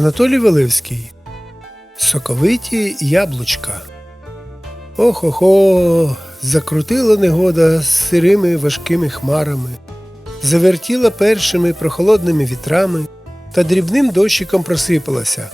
Анатолій Валевський. Соковиті яблучка. Ох-охо, закрутила негода з сирими важкими хмарами, завертіла першими прохолодними вітрами та дрібним дощиком просипалася.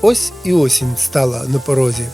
Ось і осінь стала на порозі.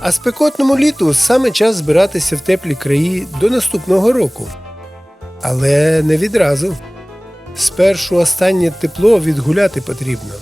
А спекотному літу саме час збиратися в теплі краї до наступного року. Але не відразу. Спершу останнє тепло відгуляти потрібно.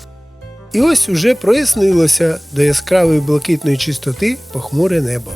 І ось уже прояснилося до яскравої блакитної чистоти похмуре небо.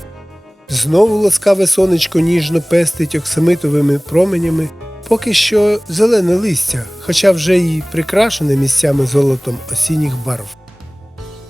Знову ласкаве сонечко ніжно пестить оксамитовими променями поки що зелене листя, хоча вже й прикрашене місцями золотом осінніх барв.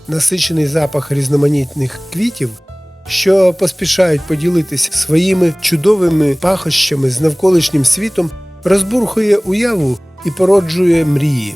Насичений запах різноманітних квітів, що поспішають поділитися своїми чудовими пахощами з навколишнім світом, розбурхує уяву і породжує мрії.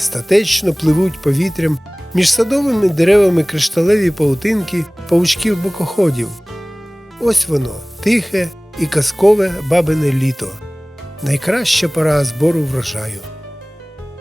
Статечно пливуть повітрям між садовими деревами кришталеві паутинки павучків бокоходів. Ось воно, тихе і казкове бабине літо, найкраща пора збору врожаю.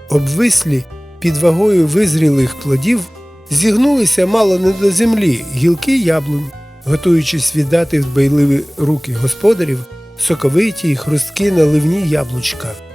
Обвислі під вагою визрілих плодів зігнулися мало не до землі гілки яблунь, готуючись віддати в дбайливі руки господарів соковиті й хрусткі наливні яблучка.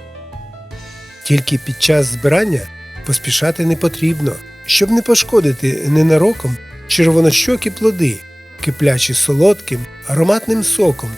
Тільки під час збирання поспішати не потрібно, щоб не пошкодити ненароком червонощокі плоди, киплячі солодким, ароматним соком.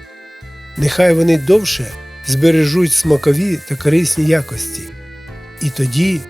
Нехай вони довше збережуть смакові та корисні якості. І тоді,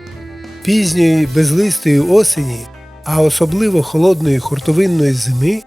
пізньої безлистої осені, а особливо холодної хуртовинної зими,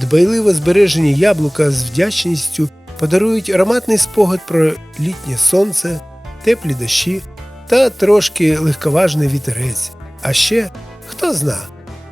дбайливо збережені яблука з вдячністю подарують ароматний спогад про літнє сонце, теплі дощі та трошки легковажний вітерець. А ще, хто зна,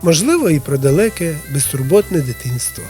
можливо, і про далеке безтурботне дитинство.